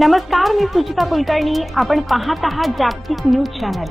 नमस्कार मी सुचिता कुलकर्णी. आपण पाहत आहात जागतिक न्यूज चॅनल.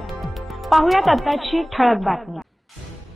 पाहुयात आताची ठळक बातमी.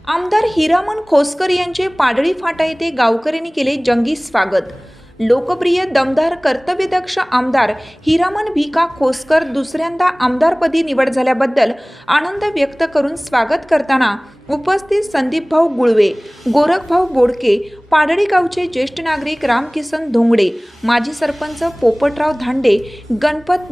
आमदार हिरामन खोसकर यांचे पाडळी फाटा येथे गावकऱ्यांनी केले जंगी स्वागत. लोकप्रिय दमदार कर्तव्यदक्ष आमदार हिरामन भिका खोसकर दुसऱ्यांदा आमदारपदी निवड झाल्याबद्दल आनंद व्यक्त करून स्वागत करताना उपस्थित संदीपभाऊ गुळवे गोरखभाऊ बोडके पाडळी गावचे ज्येष्ठ नागरिक रामकिसन धोंगडे माजी सरपंच पोपटराव धांडे गणपत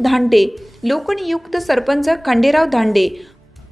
धांडे लोकनियुक्त सरपंच खंडेराव धांडे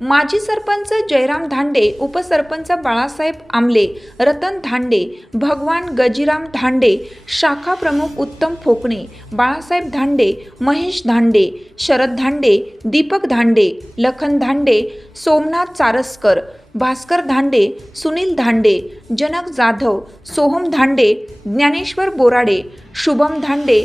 माजी सरपंच जयराम धांडे उपसरपंच बाळासाहेब आमले रतन धांडे भगवान गजिराम धांडे शाखा प्रमुख उत्तम फोकणे बाळासाहेब धांडे महेश धांडे शरद धांडे दीपक धांडे लखन धांडे सोमनाथ चारसकर भास्कर धांडे सुनील धांडे जनक जाधव सोहम धांडे ज्ञानेश्वर बोराडे शुभम धांडे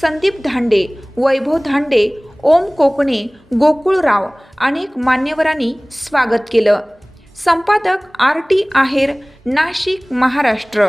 संदीप धांडे वैभव धांडे ओम कोकणे गोकुळराव अनेक मान्यवरांनी स्वागत केलं. संपादक आर टी आहेर नाशिक महाराष्ट्र.